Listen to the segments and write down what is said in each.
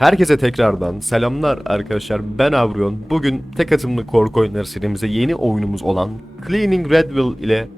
Herkese tekrardan selamlar arkadaşlar ben Avrion. Bugün tek atımlı korku oyunları serimize yeni oyunumuz olan Cleaning Redville ile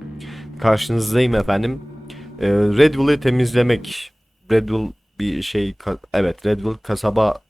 karşınızdayım efendim. Ee, Redville'ı temizlemek. Redville bir şey evet Redville kasaba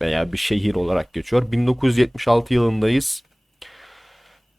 veya bir şehir olarak geçiyor. 1976 yılındayız.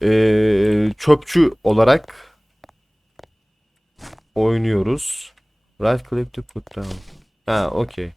Ee, çöpçü olarak oynuyoruz. Right click to put down. Ha okey.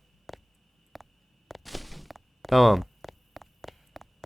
Tamam.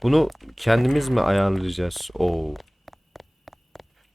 Bunu kendimiz mi ayarlayacağız? Oo.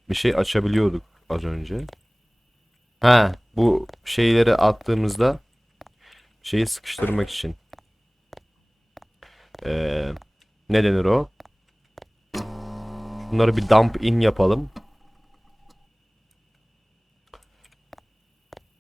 Bir şey açabiliyorduk az önce. Ha, bu şeyleri attığımızda şeyi sıkıştırmak için. Ee, ne denir o? Bunları bir dump in yapalım.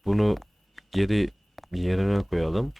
Bunu geri yerine koyalım.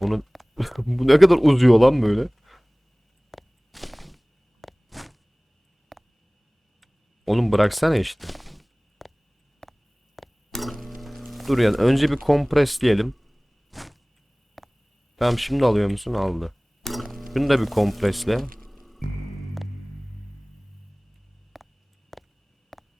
Bunu bu ne kadar uzuyor lan böyle? Oğlum bıraksana işte. Dur ya önce bir kompresleyelim. Tamam şimdi alıyor musun? Aldı. Şunu da bir kompresle.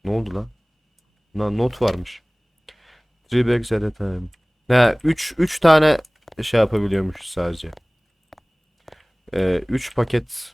Ne oldu lan? Na not varmış. Three bags at a time. Ne 3 3 tane şey yapabiliyormuş sadece. 3 paket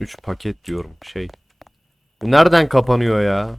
3 paket diyorum şey. Bu nereden kapanıyor ya?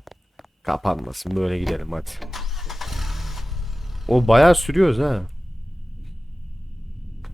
Kapanmasın böyle gidelim hadi. O bayağı sürüyoruz ha.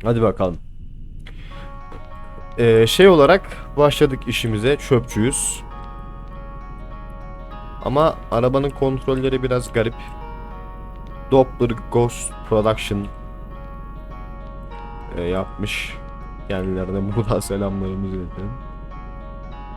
Hadi bakalım. Ee, şey olarak başladık işimize çöpçüyüz. Ama arabanın kontrolleri biraz garip. Doppler Ghost Production yapmış. Kendilerine buradan selamlarımızı iletelim.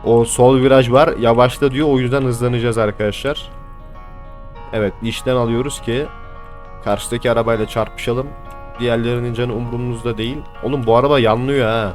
O sol viraj var. Yavaşla diyor. O yüzden hızlanacağız arkadaşlar. Evet işten alıyoruz ki karşıdaki arabayla çarpışalım. Diğerlerinin canı umurumuzda değil. Oğlum bu araba yanlıyor ha.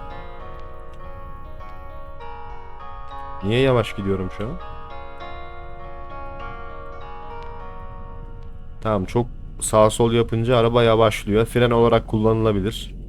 Niye yavaş gidiyorum şu an? Tamam çok sağ sol yapınca araba yavaşlıyor. Fren olarak kullanılabilir.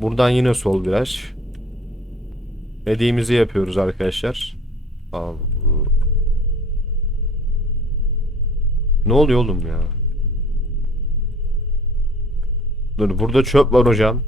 Buradan yine sol viraj. Dediğimizi yapıyoruz arkadaşlar. Al. Ne oluyor oğlum ya? Dur burada çöp var hocam.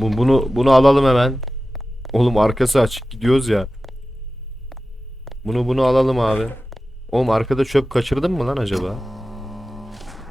Bu- Bunu bunu alalım hemen. Oğlum arkası açık gidiyoruz ya. Bunu bunu alalım abi. Oğlum arkada çöp kaçırdın mı lan acaba?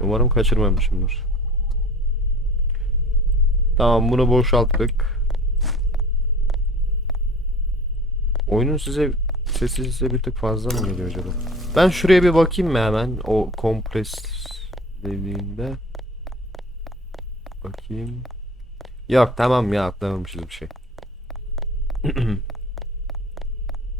Umarım kaçırmamışımdır. Tamam bunu boşalttık. Oyunun size sesi size bir tık fazla mı geliyor acaba? Ben şuraya bir bakayım mı hemen o kompres dediğinde. Bakayım. Yok tamam ya atlamamışız bir şey.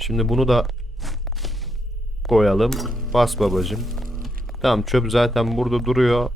Şimdi bunu da koyalım. Bas babacım. Tamam çöp zaten burada duruyor.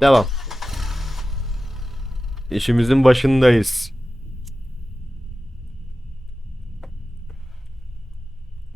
Devam. İşimizin başındayız.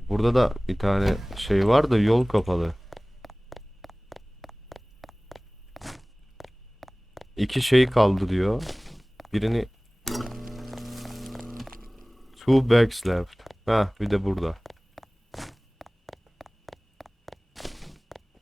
Burada da bir tane şey var da yol kapalı. İki şey kaldı diyor. Birini Two bags left. Ha bir de burada.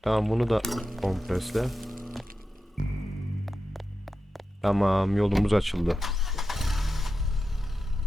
Tamam bunu da kompresle. Tamam yolumuz açıldı.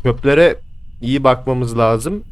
Çöplere iyi bakmamız lazım.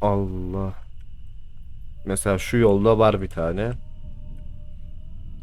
Allah. Mesela şu yolda var bir tane.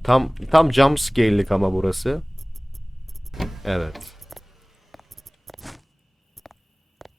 Tam tam jump scare'lik ama burası. Evet.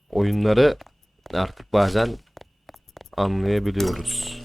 Oyunları artık bazen anlayabiliyoruz.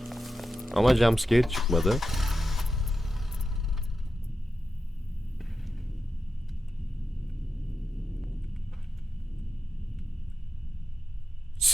Ama jumpscare çıkmadı.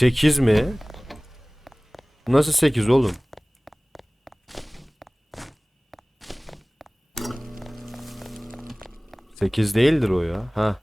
Sekiz mi? Nasıl sekiz oğlum? Sekiz değildir o ya. Ha.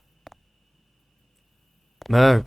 Ha.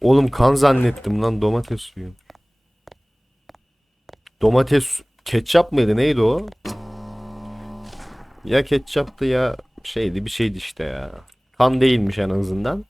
Oğlum kan zannettim lan domates suyu. domates ketçap mıydı neydi o? Ya ketçaptı ya şeydi bir şeydi işte ya. Kan değilmiş en azından.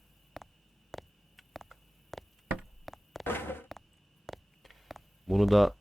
Bunu da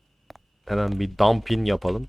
hemen bir dumping yapalım.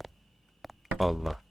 Allah.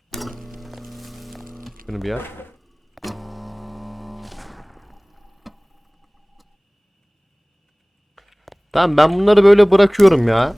Şunu bir yap. Tamam ben bunları böyle bırakıyorum ya.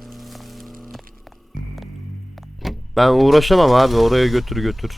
Ben uğraşamam abi oraya götür götür.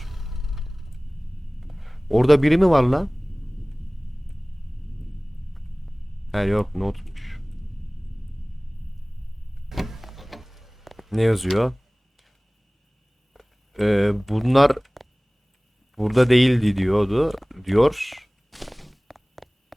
Orada biri mi var lan? He yok notmuş. Ne yazıyor? Ee, bunlar burada değildi diyordu. Diyor.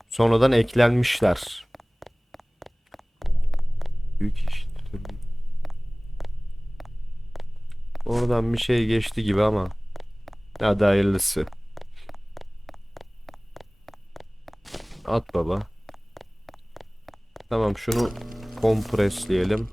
Sonradan eklenmişler. Büyük işte. Oradan bir şey geçti gibi ama. Hadi hayırlısı. At baba. Tamam şunu kompresleyelim.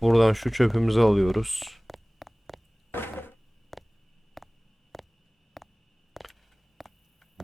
Buradan şu çöpümüzü alıyoruz.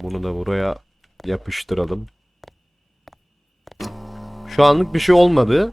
Bunu da buraya yapıştıralım. Şu anlık bir şey olmadı.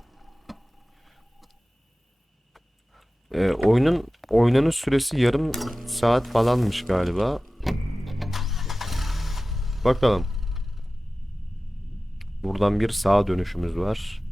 Ee, oyunun oynanış süresi yarım saat falanmış galiba. Bakalım. Buradan bir sağa dönüşümüz var.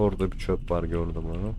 Orada bir çöp var gördüm onu.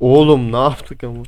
Oğlum ne yaptık ama?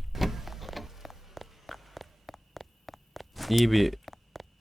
İyi bir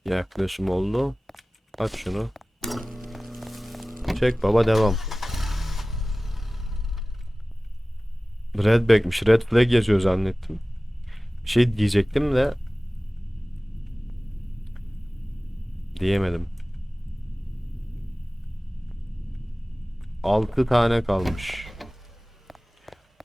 yaklaşım oldu. Aç şunu. Çek baba devam. Redback'miş. Red flag yazıyor zannettim. Bir şey diyecektim de diyemedim. 6 tane kalmış.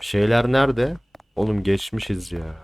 Şeyler nerede? Oğlum geçmişiz ya.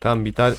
Tam bir tane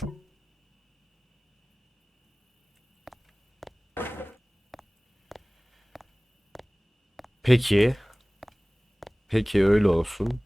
Peki. Peki öyle olsun.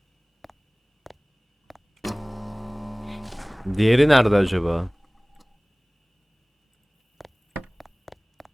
Diğeri nerede acaba?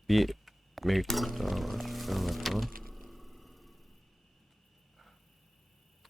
Bir mektup daha var. Bakalım.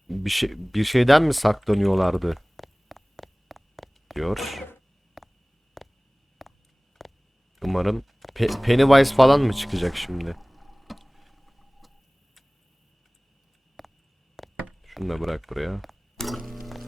Bir şey bir şeyden mi saklanıyorlardı? Diyor. Umarım Pe- Pennywise falan mı çıkacak şimdi? Şunu da bırak buraya.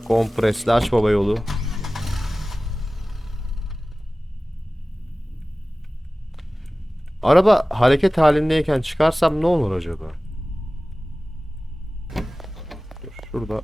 Kompresle aç baba yolu. Araba hareket halindeyken çıkarsam ne olur acaba? Dur şurada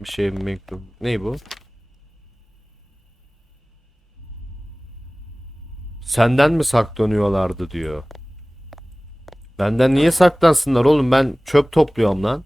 bir şey mektup. Ne bu? Senden mi saklanıyorlardı diyor. Benden niye saklansınlar oğlum? Ben çöp topluyorum lan.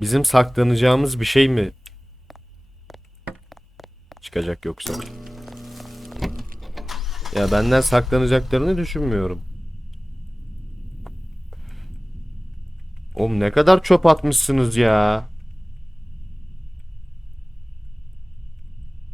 Bizim saklanacağımız bir şey mi çıkacak yoksa? Ya benden saklanacaklarını düşünmüyorum. Oğlum ne kadar çöp atmışsınız ya.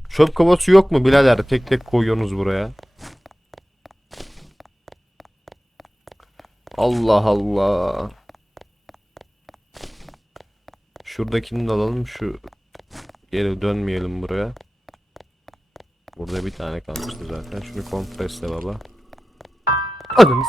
Çöp kovası yok mu birader? Tek tek koyuyorsunuz buraya. Allah Allah. Şuradakini de alalım. Şu geri dönmeyelim buraya. Burada bir tane kalmıştı zaten. Şunu kompresle baba. Adınız.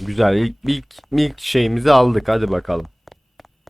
Güzel. İlk, ilk, ilk şeyimizi aldık. Hadi bakalım.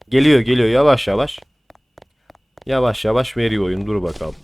Geliyor geliyor yavaş yavaş. Yavaş yavaş veriyor oyun. Dur bakalım.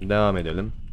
Devam edelim.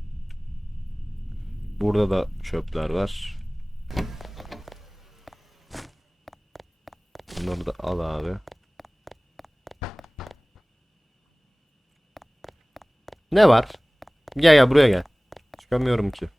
Burada da çöpler var. Bunları da al abi. Ne var? Gel gel buraya gel. Çıkamıyorum ki.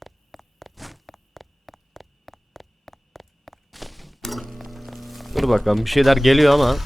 Dur bakalım bir şeyler geliyor ama.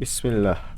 Bismillah.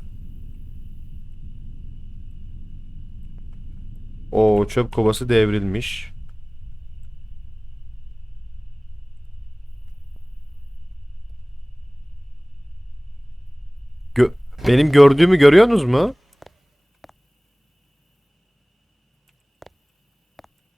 O çöp kovası devrilmiş. Gö- Benim gördüğümü görüyorsunuz mu?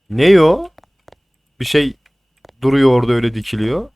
Ne o? Bir şey duruyor orada öyle dikiliyor.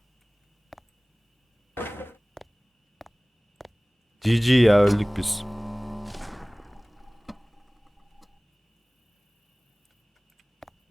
GG ya öldük biz.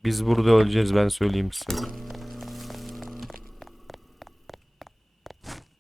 Biz burada öleceğiz ben söyleyeyim size.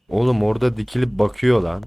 Oğlum orada dikilip bakıyor lan.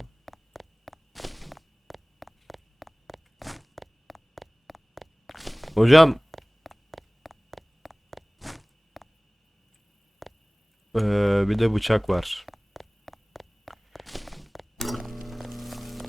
Hocam. Ee, bir de bıçak var.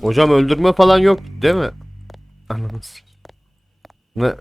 Hocam öldürme falan yok değil mi? Anladın Ne?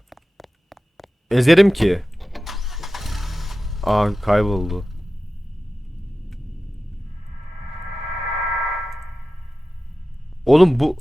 Ezerim ki. Aa kayboldu. Oğlum bu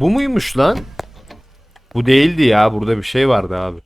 bu muymuş lan? Bu değildi ya. Burada bir şey vardı abi.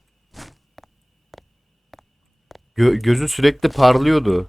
Gö gözü sürekli parlıyordu.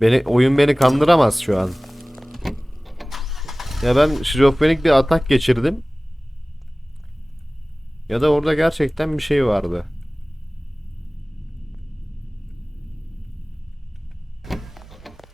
Beni oyun beni kandıramaz şu an. Ya ben şizofrenik bir atak geçirdim. Ya da orada gerçekten bir şey vardı.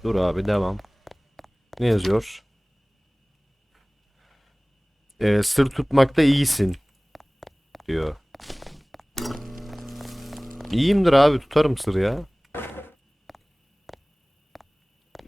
Dur abi devam. Ne yazıyor? Ee, sır tutmakta iyisin. Diyor. İyiyimdir abi tutarım sır ya.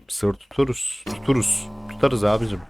Sır tuturuz. Tuturuz. Tutarız abicim.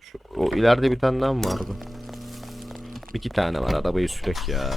Şu, o ileride bir tane daha mı vardı? İki tane var arabayı sürek ya.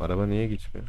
Araba niye gitmiyor?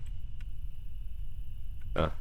Ha.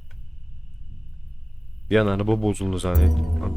Bir an araba bozuldu zannettim. Ha.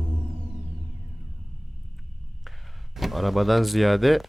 Arabadan ziyade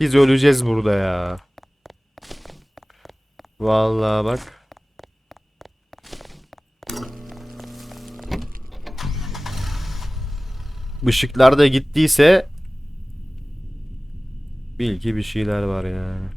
biz öleceğiz burada ya. Vallahi bak. Işıklar da gittiyse bil ki bir şeyler var yani.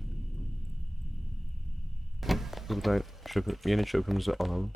Buradan çöpü, yeni çöpümüzü alalım.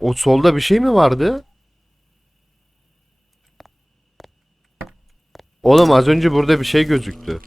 O solda bir şey mi vardı? Oğlum az önce burada bir şey gözüktü.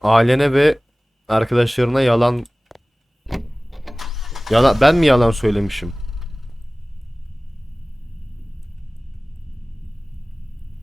Ailene ve arkadaşlarına yalan Yalan ben mi yalan söylemişim?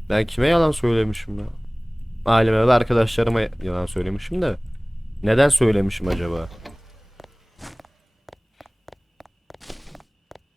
Ben kime yalan söylemişim ya? Aileme ve arkadaşlarıma yalan söylemişim de. Neden söylemişim acaba?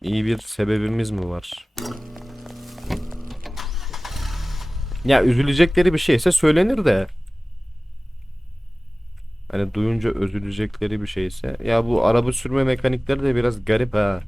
İyi bir sebebimiz mi var? Ya üzülecekleri bir şeyse söylenir de. Hani duyunca üzülecekleri bir şeyse. Ya bu araba sürme mekanikleri de biraz garip ha.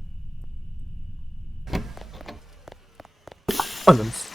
Anamız.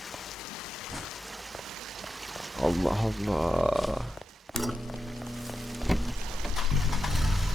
Allah Allah.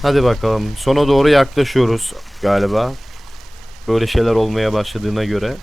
Hadi bakalım. Sona doğru yaklaşıyoruz galiba. Böyle şeyler olmaya başladığına göre.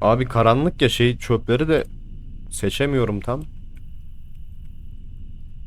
Abi karanlık ya şey çöpleri de seçemiyorum tam.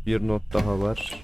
Bir not daha var.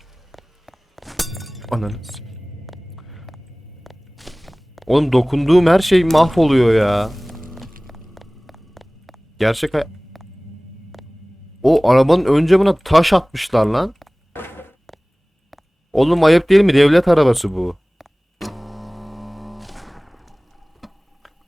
Ananı s- Oğlum dokunduğum her şey mahvoluyor ya. Gerçek hay- O arabanın ön camına taş atmışlar lan. Oğlum ayıp değil mi? Devlet arabası bu.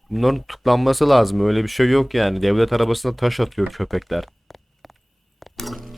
Bunların tutuklanması lazım. Öyle bir şey yok yani. Devlet arabasına taş atıyor köpekler.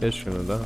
Geç şunu da.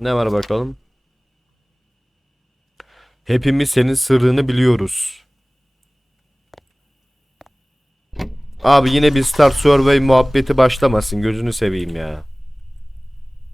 Ne var bakalım? Hepimiz senin sırrını biliyoruz. Abi yine bir Start Survey muhabbeti başlamasın. Gözünü seveyim ya.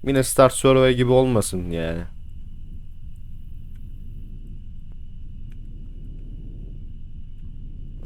Yine Start Survey gibi olmasın yani.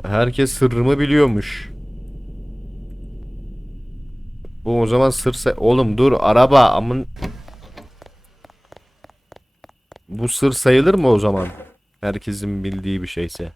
Herkes sırrımı biliyormuş. Bu o zaman sır say- Oğlum dur araba amın. Bu sır sayılır mı o zaman? Herkesin bildiği bir şeyse.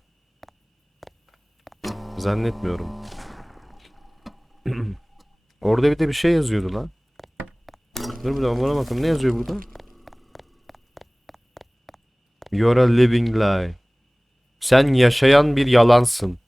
Zannetmiyorum. Orada bir de bir şey yazıyordu lan. Dur bir dakika bana bakayım ne yazıyor burada? You're a living lie. Sen yaşayan bir yalansın.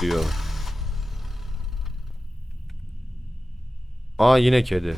Diyor. Aa yine kedi.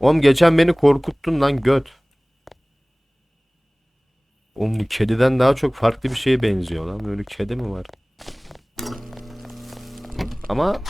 Oğlum geçen beni korkuttun lan göt. Oğlum bu kediden daha çok farklı bir şeye benziyor lan. Böyle kedi mi var? Ama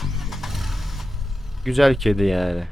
güzel kedi yani.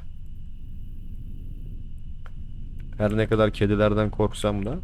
Her ne kadar kedilerden korksam da.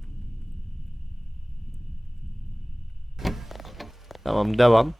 Tamam devam.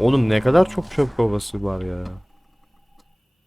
Oğlum ne kadar çok çöp kovası var ya.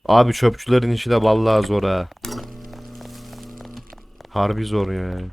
Abi çöpçülerin işi de vallahi zor ha. Harbi zor yani.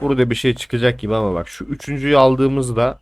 Burada bir şey çıkacak gibi ama bak şu üçüncüyü aldığımızda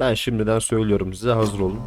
ben şimdiden söylüyorum size hazır olun.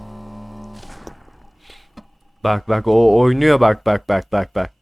Bak bak o oynuyor bak bak bak bak bak.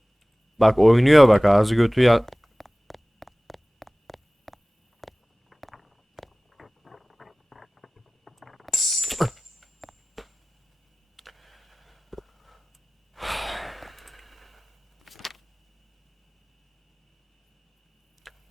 Bak oynuyor bak ağzı götü ya.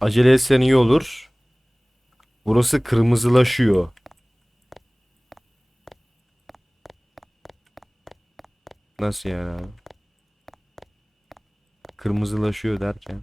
Acele etsen iyi olur. Burası kırmızılaşıyor. Nasıl yani abi? Kırmızılaşıyor derken.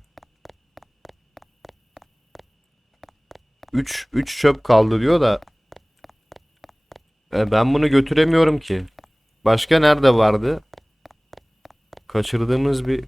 3 3 çöp kaldı diyor da E, ben bunu götüremiyorum ki. Başka nerede vardı? Kaçırdığımız bir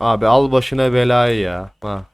Abi al başına belayı ya. Ha.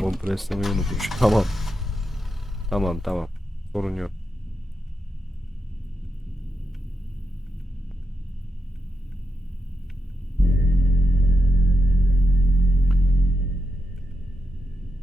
Kompreslemeyi unutmuş. Tamam. Tamam tamam. Sorun yok.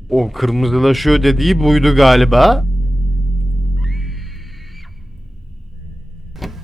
O kırmızılaşıyor dediği buydu galiba.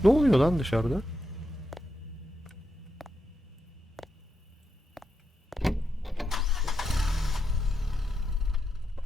Ne oluyor lan dışarıda?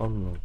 Allah.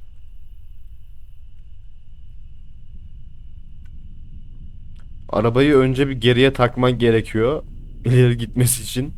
Arabayı önce bir geriye takman gerekiyor. İleri gitmesi için.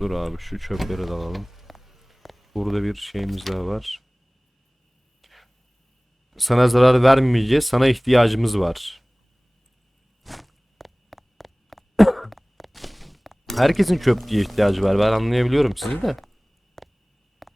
Dur abi şu çöpleri de alalım. Burada bir şeyimiz daha var. Sana zarar vermeyeceğiz. Sana ihtiyacımız var. Herkesin çöplüğe ihtiyacı var. Ben anlayabiliyorum sizi de.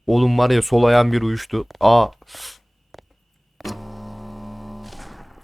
Oğlum var ya sol ayağım bir uyuştu. Aa.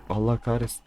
Allah kahretsin.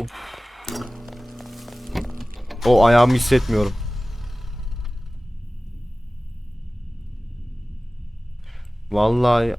Of. O ayağımı hissetmiyorum. Vallahi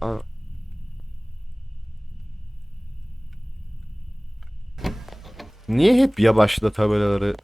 Niye hep yavaşla tabelaları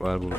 var burada?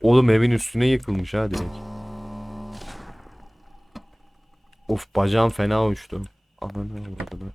Oğlum evin üstüne yıkılmış ha direkt. Of bacağım fena uçtu. Ananı avradını.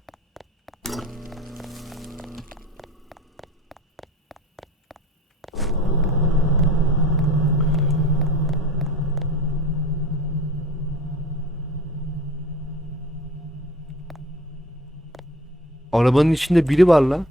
Arabanın içinde biri var lan.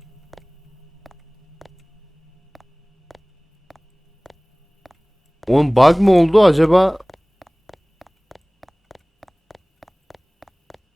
Oğlum bug mı oldu acaba?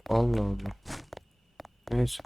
Allah Allah. Neyse.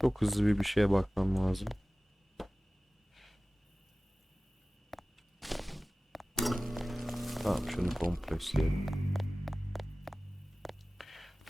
Çok hızlı bir bir şeye bakmam lazım. Tamam şunu kompresleyelim.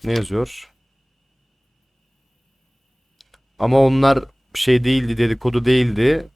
Ne yazıyor? Ama onlar şey değildi dedikodu değildi.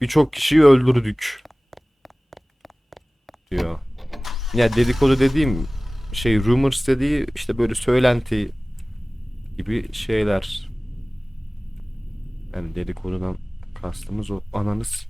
Birçok kişiyi öldürdük. Diyor. Ya dedikodu dediğim şey rumors dediği işte böyle söylenti gibi şeyler. Yani dedikodudan kastımız o ananız.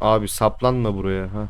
Abi saplanma buraya ha.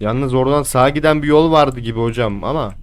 Yalnız oradan sağa giden bir yol vardı gibi hocam ama.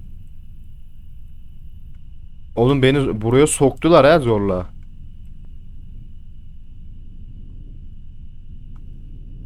Oğlum beni buraya soktular ha zorla.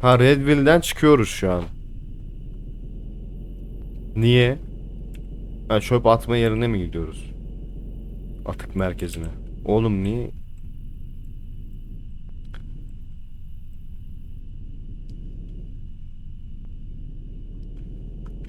Ha Redville'den çıkıyoruz şu an. Niye? Ha çöp atma yerine mi gidiyoruz? Atık merkezine. Oğlum niye?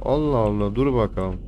Allah Allah dur bakalım.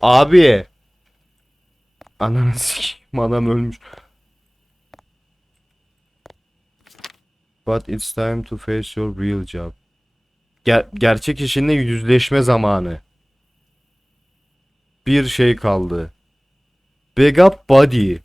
Abi. Ananı sikeyim adam ölmüş. But it's time to face your real job. Ger gerçek işinle yüzleşme zamanı. Bir şey kaldı. Big body.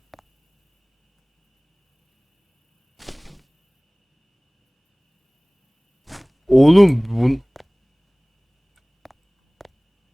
Oğlum bun...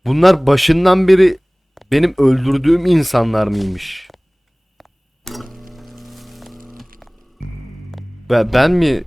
Bunlar başından beri benim öldürdüğüm insanlar mıymış? Ben, ben mi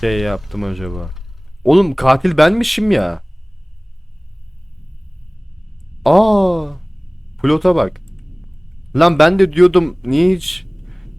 şey yaptım acaba? Oğlum katil benmişim ya. Aa, Plota bak. Lan ben de diyordum niye hiç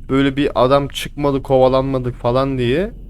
böyle bir adam çıkmadı kovalanmadık falan diye.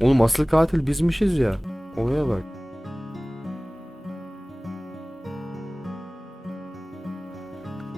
Oğlum asıl katil bizmişiz ya. Olaya bak.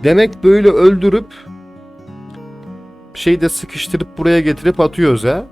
Demek böyle öldürüp şeyi de sıkıştırıp buraya getirip atıyoruz ha.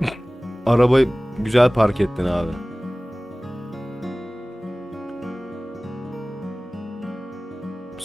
Arabayı güzel park ettin abi.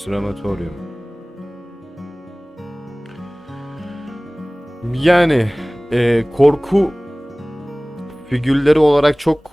Sıramatorium. Yani e, korku figürleri olarak çok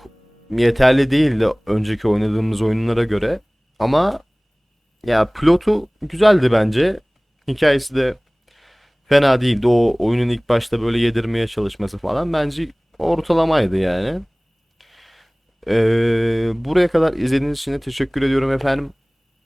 yeterli değildi önceki oynadığımız oyunlara göre. Ama ya pilotu güzeldi bence. Hikayesi de fena değildi. O oyunun ilk başta böyle yedirmeye çalışması falan bence ortalamaydı yani. Ee, buraya kadar izlediğiniz için de teşekkür ediyorum efendim.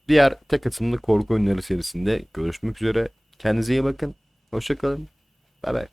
Diğer tek atımlı korku oyunları serisinde görüşmek üzere. Kendinize iyi bakın. Hoşçakalın. Bay bay.